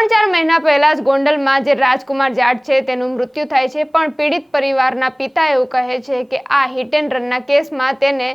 ત્રણ ચાર મહિના પહેલા જ ગોંડલમાં જે રાજકુમાર જાટ છે તેનું મૃત્યુ થાય છે. પણ પીડિત પરિવારના પિતા એવું કહે છે કે આ હિટ એન્ડ રનના કેસમાં તેને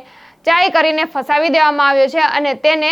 ચાય કરીને ફસાવી દેવામાં આવ્યો છે અને તેને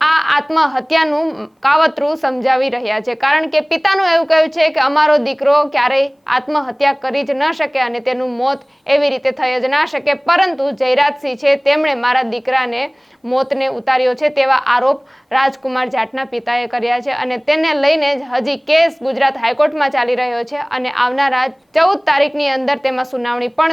આ આત્મહત્યાનું કાવતરું સમજાવી રહ્યા છે. કારણ કે પિતાનું એવું કહ્યું છે કે અમારો દીકરો ક્યારેય આત્મહત્યા કરી જ ન શકે અને તેનું મોત એવી રીતે થઈ જ ના શકે. પરંતુ જયરાજસિંહ છે, તેમણે મારા દીકરાને મોતને ઉતાર્યો છે તેવા આરોપ રાજકુમાર જાટના પિતાએ કર્યા છે અને તેને લઈને જ હજી કેસ ગુજરાત હાઈકોર્ટમાં ચાલી રહ્યો છે અને આવનારા ચૌદ તારીખની અંદર તેમાં સુનાવણી પણ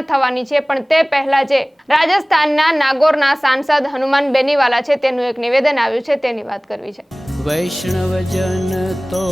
થવાની છે. પણ તે પહેલા જે રાજસ્થાનના નાગોરના સાંસદ હનુમાન બેનીવાલા છે તેનું એક નિવેદન આવ્યું છે. તેની વાત કરવી છે. વૈષ્ણવજન તો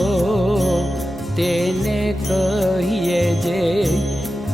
તેને કહીએ જે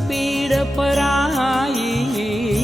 પીડ પરાઈ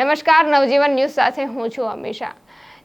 નમસ્કાર, નવજીવન ન્યૂઝ સાથે હું છું અમીષા.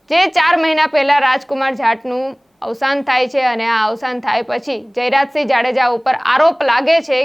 જે ચાર મહિના પહેલા રાજકુમાર જાટનું અવસાન થાય છે અને આ અવસાન થાય પછી જયરાજસિંહ જાડેજા ઉપર આરોપ લાગે છે,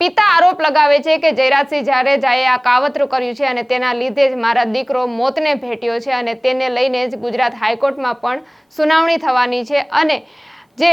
પિતા આરોપ લગાવે છે કે જયરાજસિંહ જાડેજાએ આ કાવતરું કર્યું છે અને તેના લીધે જ મારા દીકરો મોતને ભેટ્યો છે અને તેને લઈને જ ગુજરાત હાઈકોર્ટમાં પણ સુનાવણી થવાની છે અને જે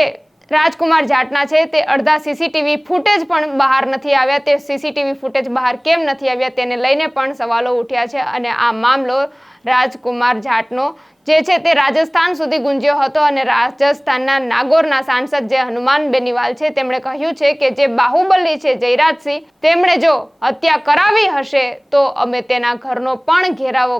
રાજકુમાર જાટના છે. તે અડધા સીસીટીવી ફૂટેજ પણ બહાર નથી આવ્યા. તે સીસીટીવી ફૂટેજ બહાર કેમ નથી આવ્યા તેને લઈને પણ સવાલો ઉઠ્યા છે અને આ મામલો રાજકુમાર જાટનો જે છે તે રાજસ્થાન સુધી ગુંજ્યો હતો અને રાજસ્થાનના નાગોરના સાંસદ જે હનુમાન બેનીવાલ છે, તેમણે કહ્યું છે કે જે બાહુબલી છે, જયરાજસિંહ, તેમણે જો હત્યા કરાવી હશે તો અમે તેના ઘરનો પણ ઘેરાવો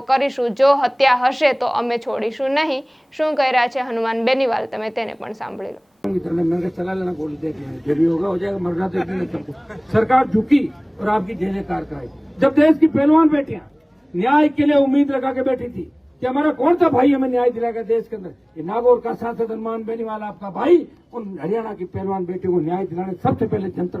કરીશું. જો હત્યા હશે તો અમે છોડીશું નહીં. શું કહી રહ્યા છે હનુમાન બેનીવાલ? તમે તેને પણ સાંભળી લો. की तरह मैंने चला लेना गोली देख लेना जो भी होगा, हो जाएगा, मरना तो ही नहीं सबको सरकार झुकी और आपकी जय जयकार कराई जब देश की पहलवान बेटियाँ न्याय के लिए उम्मीद लगा के बैठी थी कि हमारा कौन सा भाई हमें न्याय दिलाएगा देश के अंदर? ये नागौर का सांसद हनुमान बेनीवाल, आपका भाई, उन हरियाणा की पहलवान बेटियों को न्याय दिलाने सबसे पहले जंतर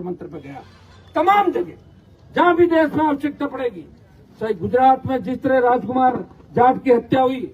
मंत्र पे गया। तमाम जगह, जहाँ भी देश में आवश्यकता पड़ेगी, चाहे गुजरात में जिस तरह राजकुमार जाट की हत्या हुई,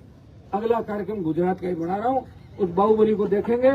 अगला कार्यक्रम गुजरात का ही बना रहा हूँ। उस बाहुबली को देखेंगे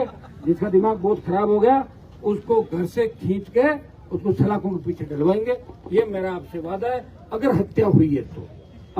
जिसका दिमाग बहुत खराब हो गया, उसको घर से खींच के उसको सलाखों के पीछे डलवाएँगे। ये मेरा आपसे वादा है। अगर हत्या हुई है तो।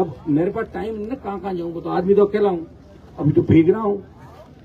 अब मेरे पास टाइम नहीं ना कहाँ कहाँ जाऊँगा? तो आज भी तो अकेला हूँ। अभी तो भीग रहा हूँ।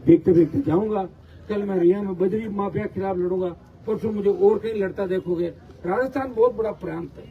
भीगते भीगते जाऊँगा। कल मैं रिया में बजरी माफिया के खिलाफ लड़ूँगा। परसों मुझे और कहीं लड़ता देखोगे। राजस्थान बहुत बड़ा प्रांत है।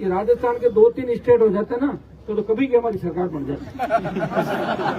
ये राजस्थान के दो तीन स्टेट हो जाते ना तो, तो कभी की हमारी सरकार बन जाए।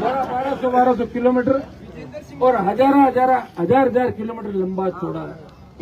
बारह बारह सौ बारह सौ किलोमीटर और हजारा हजारा हजार हजार किलोमीटर लंबा चौड़ा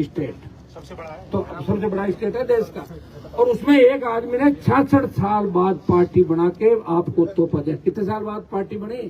स्टेट। तो सबसे बड़ा स्टेट है देश का और उसमें एक आदमी ने छियासठ साल बाद पार्टी बना के आपको तोपा दिया कितने साल बाद पार्टी बनी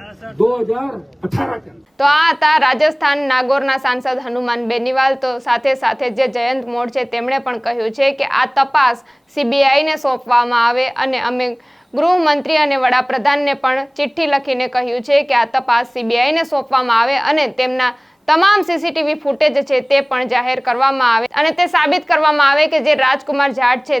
दो हजार अठारह के अंदर તો આ હતા રાજસ્થાન નાગોરના સાંસદ હનુમાન બેનીવાલ તો સાથે સાથે જે જયંત મોડ છે તેમણે પણ કહ્યું છે કે આ તપાસ સીબીઆઈને સોંપવામાં આવે અને અમે ગૃહમંત્રી અને વડાપ્રધાનને પણ ચિઠ્ઠી લખીને કહ્યું છે કે આ તપાસ સીબીઆઈને સોંપવામાં આવે અને તેમના તમામ સીસીટીવી ફૂટેજ છે તે પણ જાહેર કરવામાં આવે અને તે સાબિત કરવામાં આવે કે જે રાજકુમાર જાટ છે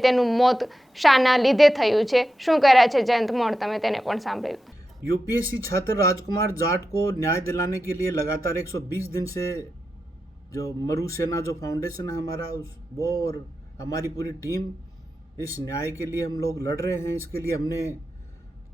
તેનું મોત શાના લીધે થયું છે શું કર્યા છે જયંત મોડ તમે તેને પણ સાંભળ્યું यूपीएससी छात्र राजकुमार जाट को न्याय दिलाने के लिए लगातार 120 दिन से जो मरु सेना जो फाउंडेशन है हमारा उस वो और हमारी पूरी टीम इस न्याय के लिए हम लोग लड़ रहे हैं इसके लिए हमने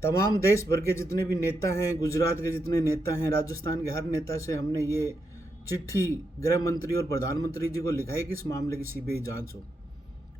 तमाम देश भर के जितने भी नेता हैं गुजरात के जितने नेता हैं राजस्थान के हर नेता से हमने ये चिट्ठी गृह मंत्री और प्रधानमंत्री जी को लिखा है कि इस मामले की सीबीआई जाँच हो।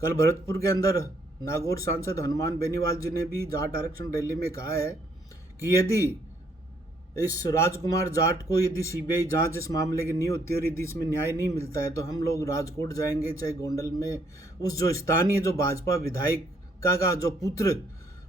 कल भरतपुर के अंदर नागौर सांसद हनुमान बेनीवाल जी ने भी जाट आरक्षण रैली में कहा है कि यदि इस राजकुमार जाट को यदि सीबीआई जाँच इस मामले की नहीं होती और यदि इसमें न्याय नहीं मिलता है तो हम लोग राजकोट जाएँगे, चाहे गोंडल में। उस जो स्थानीय, जो भाजपा विधायिका का जो पुत्र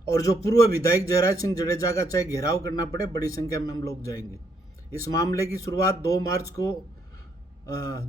और जो पूर्व विधायक जयराज सिंह जडेजा का चाहे घेराव करना पड़े, बड़ी संख्या में हम लोग जाएँगे। इस मामले की शुरुआत दो मार्च को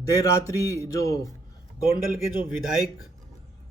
देर रात्रि जो गोंडल के जो विधायक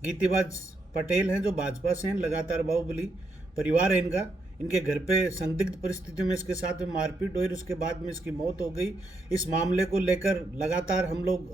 गीतिबाज पटेल हैं, जो भाजपा से हैं, लगातार बाहुबली परिवार है इनका, इनके घर पे संदिग्ध परिस्थितियों में इसके साथ में मारपीट हुई और उसके बाद में इसकी मौत हो गई। इस मामले को लेकर लगातार हम लोग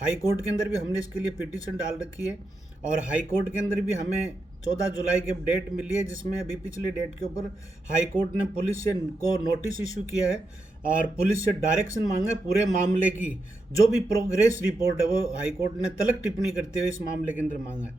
हाई कोर्ट के अंदर भी हमने इसके लिए पिटीशन डाल रखी है और हाई कोर्ट के अंदर भी हमें 14 जुलाई की डेट मिली है, जिसमें अभी पिछली डेट के ऊपर हाई कोर्ट ने पुलिस से को नोटिस इशू किया है और पुलिस से डायरेक्शन मांगा है पूरे मामले की। जो भी प्रोग्रेस रिपोर्ट है, वो हाई कोर्ट ने तलक टिप्पणी करते हुए इस मामले के अंदर मांगा है।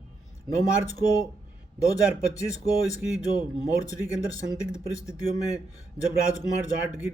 नौ मार्च को 2025 को इसकी जो मोर्चरी के अंदर संदिग्ध परिस्थितियों में जब राजकुमार जाट की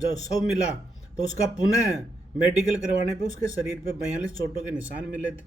जब शव मिला तो उसका पुनः मेडिकल करवाने पे उसके शरीर पे बयालीस चोटों के निशान मिले थे।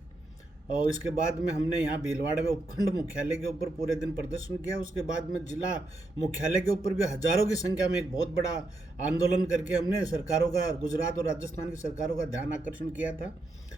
और इसके बाद में हमने यहाँ भीलवाड़ा में उपखंड मुख्यालय के ऊपर पूरे दिन प्रदर्शन किया। उसके बाद में जिला मुख्यालय के ऊपर भी हज़ारों की संख्या में एक बहुत बड़ा आंदोलन करके हमने सरकारों का, गुजरात और राजस्थान की सरकारों का ध्यान आकर्षण किया था।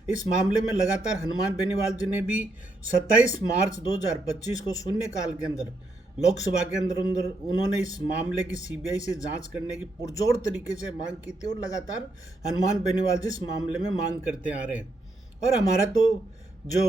इस मामले में लगातार हनुमान बेनीवाल जी ने भी 27 मार्च 2025 को शून्य काल के अंदर, लोकसभा के अंदर अंदर उन्होंने इस मामले की सीबीआई से जाँच करने की पुरजोर तरीके से मांग की थी और लगातार हनुमान बेनीवाल जी इस मामले में मांग करते आ रहे हैं। और हमारा तो जो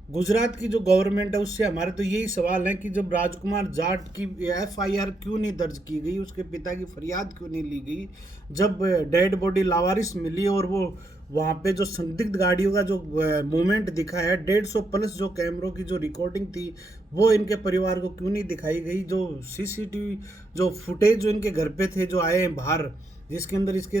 गुजरात की जो गवर्नमेंट है, उससे हमारे तो यही सवाल है कि जब राजकुमार जाट की एफआईआर क्यों नहीं दर्ज की गई, उसके पिता की फरियाद क्यों नहीं ली गई? जब डेड बॉडी लावारिस मिली और वो वहाँ पे जो संदिग्ध गाड़ियों का जो मूवमेंट दिखा है, डेढ़ सौ प्लस जो कैमरों की जो रिकॉर्डिंग थी, वो इनके परिवार को क्यों नहीं दिखाई गई? जो सीसीटीवी जो फुटेज जो इनके घर पे थे, जो आए हैं बाहर, जिसके अंदर इसके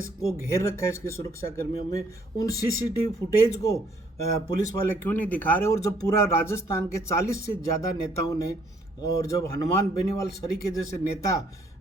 को घेर रखा है, इसके सुरक्षा कर्मियों में, उन सीसीटीवी फुटेज को पुलिस वाले क्यों नहीं दिखा रहे? और जब पूरा राजस्थान के 40 से ज़्यादा नेताओं ने और जब हनुमान बेनीवाल सरी के जैसे नेता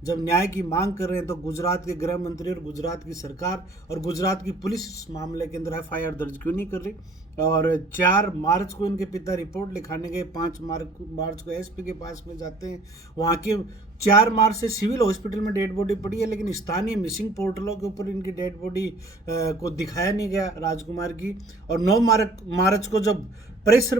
जब न्याय की मांग कर रहे हैं तो गुजरात के गृह मंत्री और गुजरात की सरकार और गुजरात की पुलिस इस मामले के अंदर एफआईआर दर्ज क्यों नहीं कर रही? और चार मार्च को इनके पिता रिपोर्ट लिखाने गए, पाँच मार्च मार्च को एसपी के पास में जाते हैं। वहाँ के चार मार्च से सिविल हॉस्पिटल में डेड बॉडी पड़ी है, लेकिन स्थानीय मिसिंग पोर्टलों के ऊपर इनकी डेड बॉडी को दिखाया नहीं गया राजकुमार की। और नौ मार्च मार्च को जब प्रेशर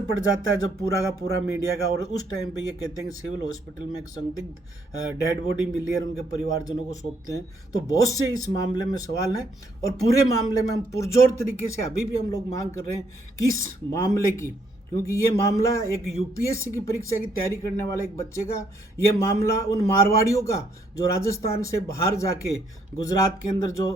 पड़ जाता है जब पूरा का पूरा मीडिया का, और उस टाइम पे ये कहते हैं कि सिविल हॉस्पिटल में एक संदिग्ध डेड बॉडी मिली है उनके परिवारजनों को सौंपते हैं। तो बहुत से इस मामले में सवाल हैं, और पूरे मामले में हम पुरजोर तरीके से अभी भी हम लोग मांग कर रहे हैं कि इस मामले की, क्योंकि ये मामला एक यूपीएससी की परीक्षा की तैयारी करने वाले एक बच्चे का, ये मामला उन मारवाड़ियों का, जो राजस्थान से बाहर जाके गुजरात के अंदर जो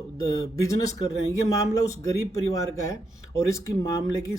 बिज़नेस कर रहे हैं, ये मामला उस गरीब परिवार का है, और इसकी मामले की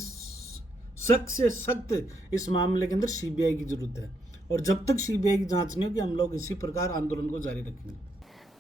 सख्त से सख्त इस मामले के अंदर सीबीआई की जरूरत है और जब तक सीबीआई की जांच नहीं होगी हम लोग इसी प्रकार आंदोलन को जारी रखेंगे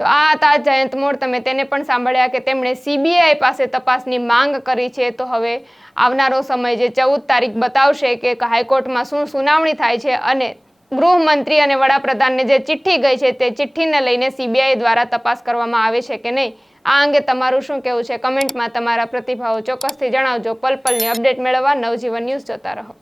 તો આ હતા જયંત મોડ તમે તેને પણ સાંભળ્યા કે તેમણે સીબીઆઈ પાસે તપાસની માંગ કરી છે તો હવે આવનારો સમય જે ચૌદ તારીખ બતાવશે કે હાઈકોર્ટમાં શું સુનાવણી થાય છે અને ગૃહમંત્રી અને વડાપ્રધાનને જે ચિઠ્ઠી ગઈ છે તે ચિઠ્ઠીને લઈને સીબીઆઈ દ્વારા તપાસ કરવામાં આવે છે કે નહીં આ અંગે તમારું શું કહેવું છે? કમેન્ટમાં તમારા પ્રતિભાવો ચોક્કસથી જણાવજો. પલ પલની અપડેટ મેળવવા નવજીવન ન્યૂઝ જોતા રહો.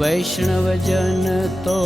વૈષ્ણવજન તો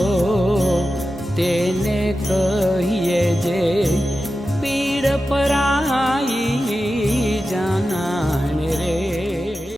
તેને કહીએ જે પીડ પરાઈ